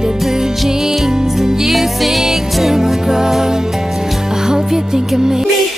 faded blue jeans and you think Tim McGraw. I hope you think of me.